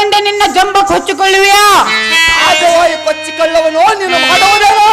ಮುಂದೆ ನಿನ್ನ ಜಂಬ ಹೊಚ್ಚಿಕೊಳ್ಳುವೆಯಾ ಆಜವಾಗಿ ಕೊಚ್ಚಿಕೊಳ್ಳವನು ನೀನು ಮಾಡುವುದೇನು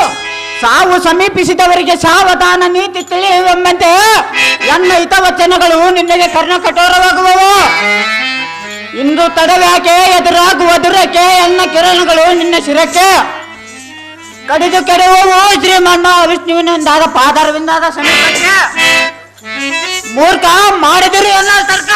ಸಾವು ಸಮೀಪಿಸಿದವರಿಗೆ ಸಾವಧಾನ ನೀತಿ ತಿಳಿಯುವೆಂಬಂತೆ ನನ್ನ ಹಿತವಚನಗಳು ನಿನ್ನಗೆ ಕರ್ಣ ಕಠೋರವಾಗುವವು. ಇಂದು ತಡವ್ಯಾಕೆ ಎದುರಾಗುವ ದುರಕ್ಕೆ ಎನ್ನ ಕಿರಣಗಳು ನಿನ್ನ ಶಿರಕ್ಕೆ? ಕಡಿದು ಕೆಡುವವು ಶ್ರೀಮಣ್ಣ ವಿಷ್ಣುವಿನಿಂದಾದ ಪಾದಾರವಿಂದಾದ ಸಮೀಪಕ್ಕೆ. ಮೂರ್ಖ ಮಾಡಿದಿರಿ ಎನ್ನ ತರ್ಕ.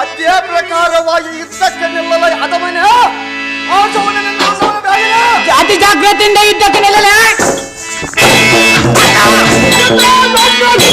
ಅದೇ ಪ್ರಕಾರವಾಗಿ ಯುದ್ಧಕ್ಕೆ ನಿಲ್ಲಲ ಅದಮನೆ ಆಚವನನ್ನು ಬೇಗನೆ ಅತಿ ಜಾಗ್ರತೆಯಿಂದ ಯುದ್ಧಕ್ಕೆ ನಿಲ್ಲಲೇ ಹೊಳಿರೇಯಲೈ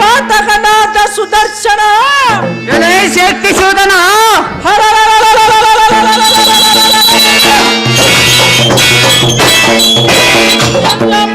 ಪಾತಕನಾಥ ಸುದರ್ಶನ. ಶಕ್ತಿ ಶೋಧನ.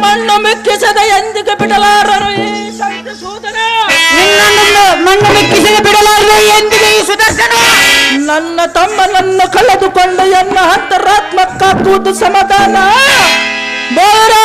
ಮಣ್ಣು ಮಿಕ್ಕಿಸದ ಎಂದಿಗೆ ಬಿಡಲಾರರು ಈ ಶಕ್ತಿ ಸೂದನ ನಿನ್ನನ್ನು ಮಣ್ಣು ಮಿಕ್ಕಿಸದೆ ಬಿಡಲಾರರು ಎಂದಿಗೆ ಈ ಸುದರ್ಶನ. ನನ್ನ ತಮ್ಮನನ್ನು ಕಳೆದುಕೊಂಡು ಎನ್ನ ಅಂತರಾತ್ಮಕ್ಕಾಗುವುದು ಸಮಾಧಾನ. ಯುದ್ಧಕ್ಕೆ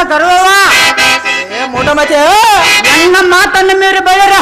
ನಿನ್ನ ಗರ್ವವ? ಏ ಮೂಢಮತೆ ನನ್ನ ಮಾತನ್ನ ಮೀರಿ ಬಯರ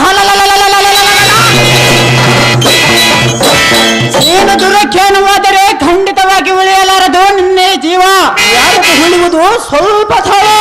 ನೀನು ದುರಖ್ಯಾನವಾದರೆ ಖಂಡಿತವಾಗಿ ಉಳಿಯಲಾರದು ನಿನ್ನೆ ಜೀವ ಯಾರದು ಉಳಿಯುವುದು ಸ್ವಲ್ಪ ತಾಳು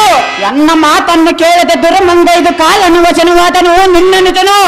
ಎನ್ನ ಮಾತನ್ನು ಕೇಳದೆ ದುರಮಂಗೈದು ಕಾಲನು ವಚನವಾದನು ನಿನ್ನ ನಿಜನು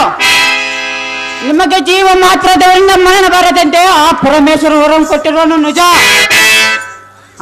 ನಿಮಗೆ ಜೀವ ಮಾತ್ರದವರಿಂದ ಮರಣ ಬರದಂತೆ ಆ ಪರಮೇಶ್ವರ ವರಂ ಕೊಟ್ಟಿರೋನು ನಿಜ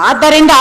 ಆದ್ದರಿಂದ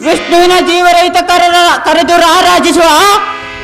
ವಿಷ್ಣುವಿನ ಜೀವರಹಿತ ಕರ ಕರೆದು ರಾರಾಜಿಸುವ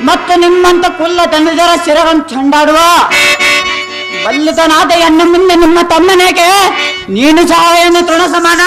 ಮತ್ತು ನಿಮ್ಮಂತ ಕುಲ್ಲ ತನ್ನದರ ಶಿರವನ್ನು ಚಂಡಾಡುವ. ಬಲ್ಲಿತನಾದ ಎನ್ನ ಮುಂದೆ ನಿಮ್ಮ ತಮ್ಮನೇಗೆ ನೀನು ಸಹಾಯನ ತೃಣ ಸಮಾನ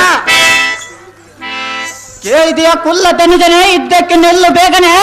ಕೇಳಿದೆಯ ಕುಲ್ಲ ತನಿಜನೆ ಇದ್ದಕ್ಕೆ ನಿಲ್ಲು ಬೇಗನೆ.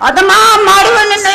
ಅದಮ್ಮ ಮಾಡುವ ನಿನ್ನ.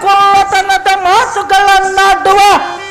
ಕೊಲ್ಲತನದ ಮಾತುಗಳನ್ನಾಡುವ.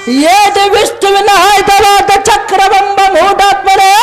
ಏದು ವಿಷ್ಣುವಿನ ಆಯುಧವಾದ ಚಕ್ರವೆಂಬ ಮೂಢಾತ್ಮರೇ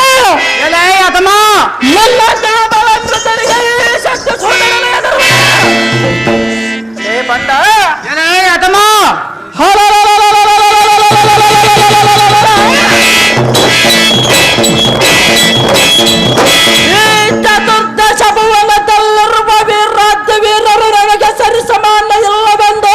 ಸಮಾನ ಇಲ್ಲವೆಂದು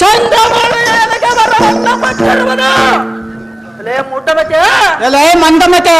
ಚಂದ್ರಮೌಳಿಯನಿಗೆ ವರವನ್ನ ಕೊಟ್ಟಿರುವನು ಎಲೆ ಮಂದಮತೆ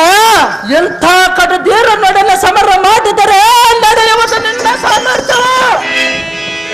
ಎಂಥ ಕಡದೀರ ನಡನ ಸಮರ ಮಾಡಿದರೆ ನಡೆಯುವುದು ನಿನ್ನ ಸಾಮರ್ಥ್ಯ?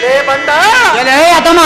ಲೇ ಬಂಡ! ಎಲೆ ಅದಮ್ಮ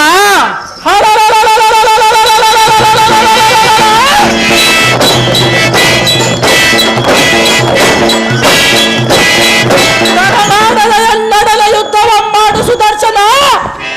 ನರನಾಡದ ಎನ್ನಡಲ ಯುದ್ಧವ ಮಾಡು ಸುದರ್ಶನ!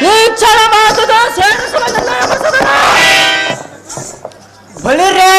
ಈ ಕ್ಷಣ ಮಾತದ ಸೇರಿಸುವ. ಬಳಿರೇ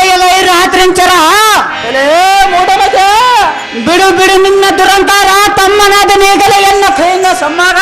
ಮೂಢಮಗ ಬಿಡು ಬಿಡು ನಿನ್ನ ದುರಂತಾರ ತಮ್ಮನಾದ ನೀಗಲ ಎನ್ನ ಕೈಯಿಂದ ಸಮ್ಮಾರ.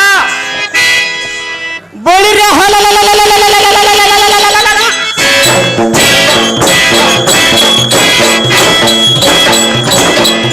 ಬಳಿರೆ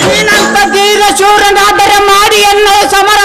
ನೀನಂತ ಧೀರ ಶೂರನಾದರೆ ಮಾಡಿ ಎನ್ನುವ ಸಮರ.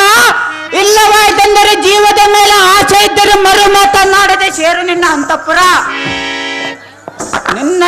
ಇಲ್ಲವಾಯ್ತೆಂದರೆ ಜೀವದ ಮೇಲೆ ಆಸೆ ಇದ್ದರೆ ಮರು ಮಾತನಾಡದೆ ಸೇರು ನಿನ್ನ ಅಂತಃಪುರ.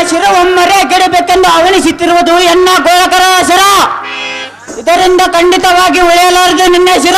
ಶಿರವೊಮ್ಮರೆ ಗೆಡಬೇಕೆಂದು ಅವನಿಸುತ್ತಿರುವುದು ಎನ್ನ ಗೋಳಕರ ಶಿರ? ಇದರಿಂದ ಖಂಡಿತವಾಗಿ ಉಳಿಯಲಾರದು ನಿನ್ನ ಶಿರ?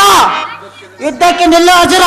ಯುದ್ಧಕ್ಕೆ ನಿಲ್ಲೋ ಹಸಿರ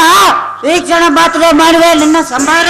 ಈ ಕ್ಷಣ ಮಾತ್ರ ಮಾಡುವೆ ನಿನ್ನ ಸಂಹಾರ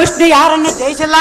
ವಿಷ್ಣು ಯಾರನ್ನು ಜಯಿಸಿಲ್ಲ?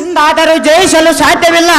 ಒಂದಾದರೂ ಜಯಿಸಲು ಸಾಧ್ಯವಿಲ್ಲ.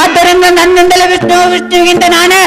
ಆದ್ದರಿಂದ ನನ್ನಿಂದಲೇ ವಿಷ್ಣು ವಿಷ್ಣುವಿಗಿಂತ ನಾನೇ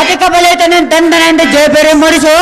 ಅಧಿಕ ಬಲಿತನ ದಂಡನೆಯಿಂದ ಜಯಬೇರೆ ಮೂಡಿಸು.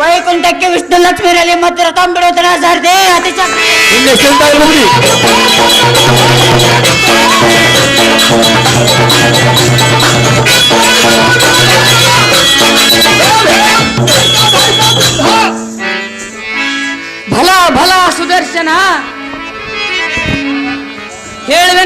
ವೈಕುಂಠಕ್ಕೆ ವಿಷ್ಣು ಲಕ್ಷ್ಮೀರಲ್ಲಿ ಮತ್ತು ರಥಂ ಬಿಡುತ್ತನ ಸರ್ದೇ ಅತಿ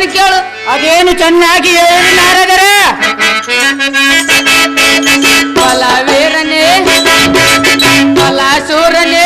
ಹೇಳಿದನು ಕೇಳು ಅದೇನು ಚೆನ್ನಾಗಿ ಹೇಳಿ ನಾರದರೆ ಬಲವೀರನೇ ಬಲಾಸೂರನೇ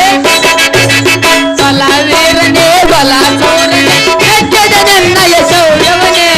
ಬಲವೀರನೇ ಬಲಾಸೂರನೇ ಗೆದ್ದದ ನಿನ್ನಯ ಶೌರ್ಯವನೇ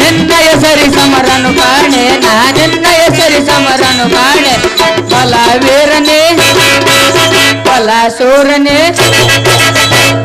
ನಿನ್ನಯ ಸರಿ ಸಮರನು ಕಾಣೆ ನಾ ನಿನ್ನಯ ಸರಿ ಸಮರನು ಕಾಣೆ ಬಲವೀರನೇ ಬಲಾಸೂರನೇ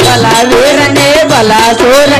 ಬಲವೀರನೇ ಬಲಾಸೂರ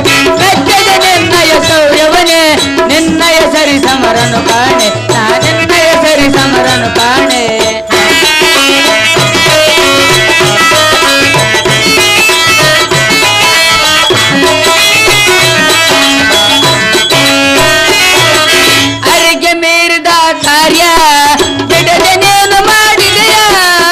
సరి సమరను కాణే నా జన్మే సరి సమరను కాణే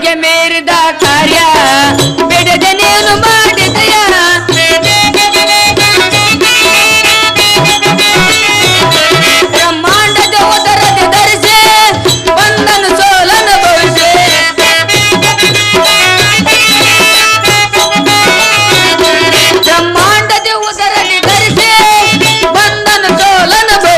Óyeme,